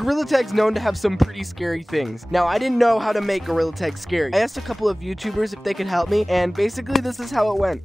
Gorilla Tag's known to have some pretty scary things. Now, I didn't know how to make Gorilla Tag scary. I asked a couple of YouTubers if they could help me, and basically this is how it went.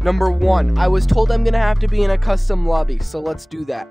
Number one, I was told I'm gonna have to be in a custom lobby, so let's do that.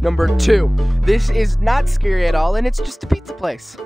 Number two, this is not scary at all, and it's just a pizza place.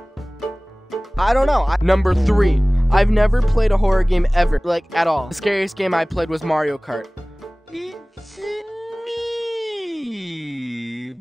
I don't know. I- Number three, I've never played a horror game ever, like at all. The scariest game I played was Mario Kart. It's me.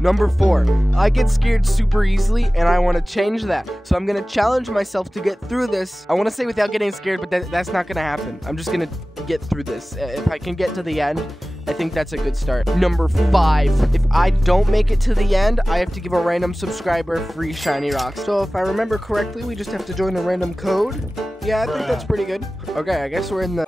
Number four, I get scared super easily and I want to change that. So I'm going to challenge myself to get through this. I want to say without getting scared, but that, that's not going to happen. I'm just going to get through this. Uh, If I can get to the end, I think that's a good start. Number five, if I don't make it to the end, I have to give a random subscriber free shiny rocks. So if I remember correctly, we just have to join a random code. Yeah, I think that's pretty good. Okay, I guess we're in the.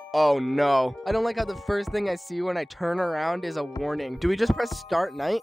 Oh no. I don't like how the first thing I see when I turn around is a warning. Do we just press start night?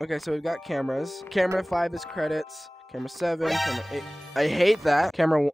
Okay, so we've got cameras. Camera 5 is credits. Camera 7, camera 8. I hate that. Camera one.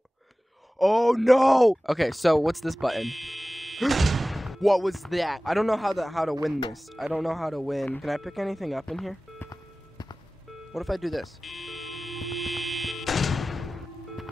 Oh no! Okay, so what's this button? what was that? I don't know how to how to win this. I don't know how to win. Can I pick anything up in here? What if I do this?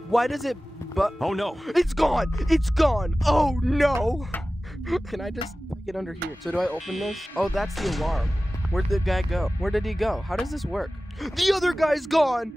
Why does it but Oh no. it's gone! It's gone! Oh no! Can I just get under here? So do I open this? Oh, that's the alarm. Where'd the guy go? Where did he go? How does this work? The other guy's gone!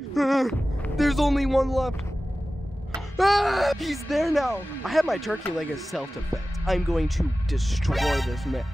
There's only one left. Ah, he's there now. I have my turkey leg as self-defense. I'm going to destroy this man.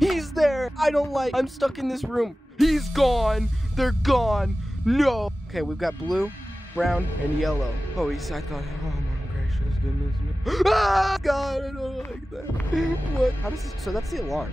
He's there. I don't like. I'm stuck in this room. He's gone. They're gone. No. Okay, we've got blue, brown, and yellow. Oh, he's. I thought. Oh my gracious goodness. me. Ah, God, I don't like that. What? How does this? So that's the alarm.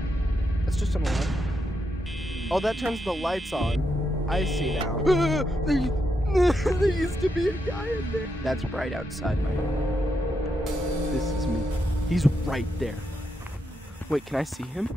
That's just an alarm. Oh, that turns the lights on. I see now. there, there used to be a guy in there. That's right outside my. This is me. He's right there. Wait, can I see him?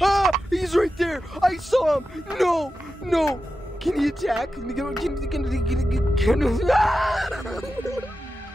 Ah! He's right there! I saw him! No! No! Can he attack? Can, can, can, can, can, can, Ah!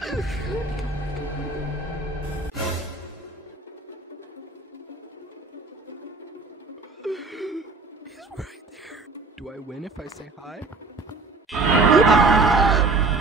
He's Do I win if I say hi? I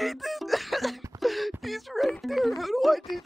hate this. He's right there. How do I do?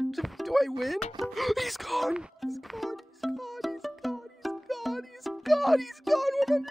Do I win? He's gone. He's gone. He's gone. He's gone. He's gone. He's gone. He's gone. 100%.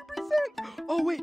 Oh wait.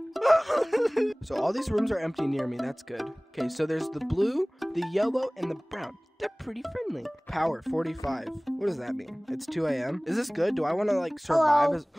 so all these rooms are empty near me. That's good. Okay, so there's the blue, the yellow, and the brown. They're pretty friendly. Power 45. What does that mean? It's 2 a.m. Is this good? Do I want to like survive as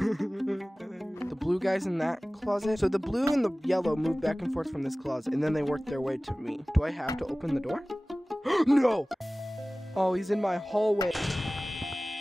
the blue guys in that closet? So the blue and the yellow move back and forth from this closet and then they work their way to me. Do I have to open the door? no. Oh, he's in my hallway.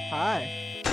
Hi.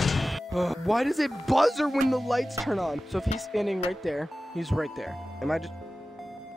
Ugh, Why does it buzzer when the lights turn on? So if he's standing right there, he's right there. Am I just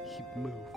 he moved.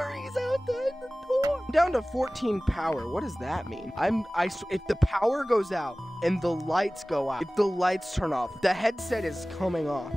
Outside the door. I'm down to 14 power. What does that mean? I'm I if the power goes out and the lights go out, if the lights turn off, the headset is coming off.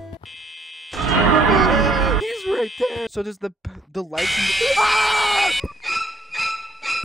He's right there. So does the the lights? Ah!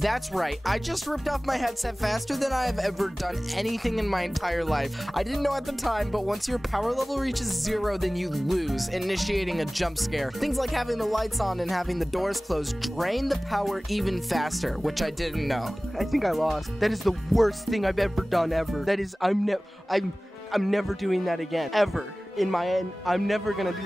That's right. I just ripped off my headset faster than I have ever done anything in my entire life. I didn't know at the time, but once your power level reaches zero, then you lose, initiating a jump scare. Things like having the lights on and having the doors closed drain the power even faster, which I didn't know. I think I lost. That is the worst thing I've ever done ever. That is I'm never I'm I'm never doing that again. Ever. In my end, I'm never gonna do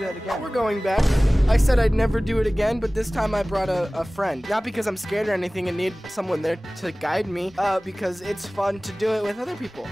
that again. We're going back. I said I'd never do it again, but this time I brought a, a friend. Not because I'm scared or anything and need someone there to guide me, uh, because it's fun to do it with other people.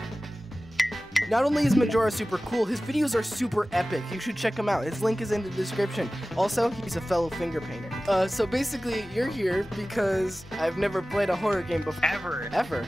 Not only is Majora super cool, his videos are super epic. You should check him out. His link is in the description. Also, he's a fellow finger painter. Uh, so basically, you're here because I've never played a horror game before. Ever. Ever.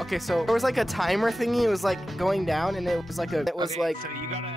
Okay, so there was like a timer thingy. It was like going down, and it was like a. It was Okay, like. So you gotta.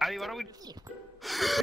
I mean, why don't we just?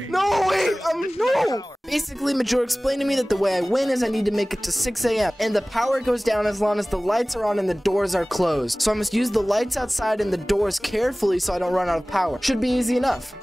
No, wait, um, no. Basically, Majora explained to me that the way I win is I need to make it to 6 a.m. And the power goes down as long as the lights are on and the doors are closed. So I must use the lights outside and the doors carefully so I don't run out of power. Should be easy enough.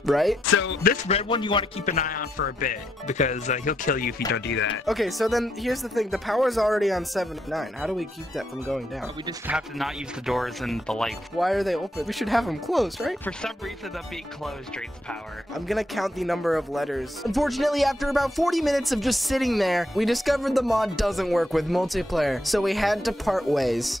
Right? So this red one you want to keep an eye on for a bit because uh, he'll kill you if you don't do that. Okay, so then here's the thing. The power's already on 79. How do we keep that from going down? We just have to not use the doors and the lights. Why are they open? We should have them closed, right? For some reason, them being closed drains power. I'm gonna count the number of letters. Unfortunately, after about 40 minutes of just sitting there, we discovered the mod doesn't work with multiplayer, so we had to part ways.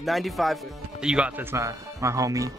95. You got this, my my homie.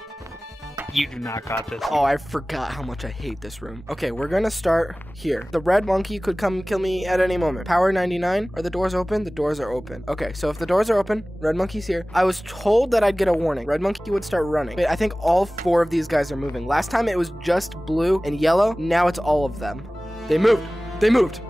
You do not got this. Oh, I forgot how much I hate this room. Okay, we're gonna start here. The red monkey could come kill me at any moment. Power 99. Are the doors open? The doors are open. Okay, so if the doors are open, red monkey's here. I was told that I'd get a warning. Red monkey would start running. Wait, I think all four of these guys are moving. Last time it was just blue and yellow. Now it's all of them. They moved. They moved.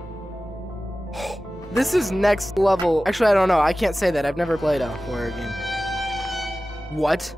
This is next level. Actually, I don't know. I can't say that. I've never played a horror game. What?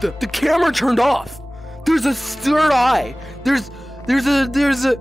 The, the camera turned off. There's a third eye. There's there's a there's a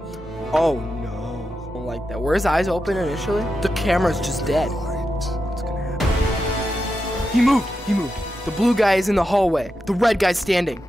Oh no. I don't like that. Were his eyes open initially? The camera's just dead. What's gonna happen? He moved. He moved. The blue guy is in the hallway. The red guy's standing.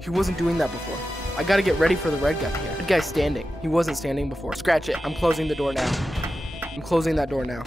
He wasn't doing that before. I gotta get ready for the red guy here. Red guy's standing. He wasn't standing before. Scratch it. I'm closing the door now. I'm closing that door now.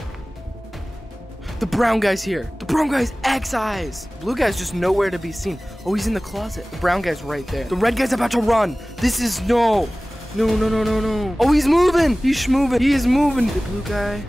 The brown guy's here. The brown guy's X eyes. Blue guy's just nowhere to be seen. Oh, he's in the closet. The brown guy's right there. The red guy's about to run. This is no. No, no, no, no, no. Oh, he's moving. He's moving. He is moving. The blue guy.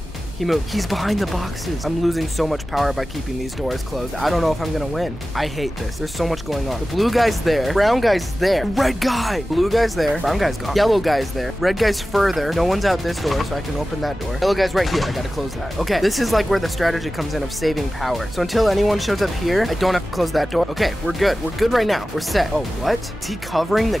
He moved. He's behind the boxes. I'm losing so much power by keeping these doors closed. I don't know if I'm gonna win. I hate this. There's so much going on. The blue guy's there. Brown guy's there. Red guy. Blue guy's there. Brown guy's gone. Yellow guy's there. Red guy's further. No one's out this door, so I can open that door. Yellow guy's right here. I gotta close that. Okay, this is like where the strategy comes in of saving power. So until anyone shows up here, I don't have to close that door. Okay, we're good. We're good right now. We're set. Oh, what? Is he covering the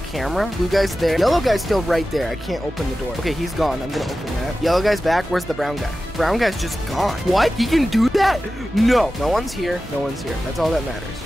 camera? Blue guy's there. Yellow guy's still right there. I can't open the door. Okay, he's gone. I'm gonna open that. Yellow guy's back. Where's the brown guy? Brown guy's just gone. What? He can do that? No. No one's here. No one's here. That's all that matters.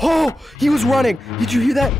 Oh, he was running. Did you hear that?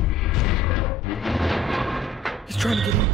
He's trying to get in.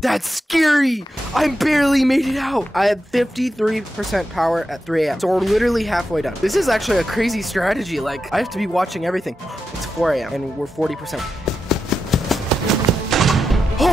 That's scary. I barely made it out. I have 53% power at 3 a.m. So we're literally halfway done. This is actually a crazy strategy. Like, I have to be watching everything. It's 4 a.m. and we're 40%.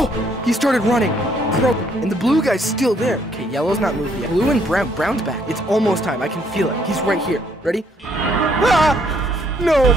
Oh, he started running. And the blue guy's still there. Okay, yellow's not moved yet. Blue and brown. Brown's back. It's almost time. I can feel it. He's right here. Ready? Ah! No.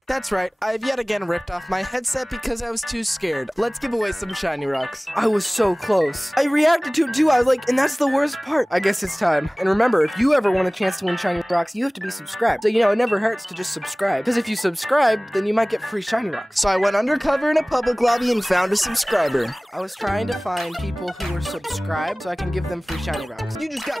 That's right, I've yet again ripped off my headset because I was too scared. Let's give away some shiny rocks. I was so close. I reacted to it too, I was like, and that's the worst part. I guess it's time. And remember, if you ever want a chance to win shiny rocks, you have to be subscribed. So, you know, it never hurts to just subscribe. Because if you subscribe, then you might get free shiny rocks. So I went undercover in a public lobby and found a subscriber. I was trying to find people who were subscribed so I can give them free shiny rocks. You just got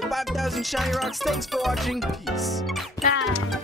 5,000 shiny rocks. Thanks for watching. Peace. Ah.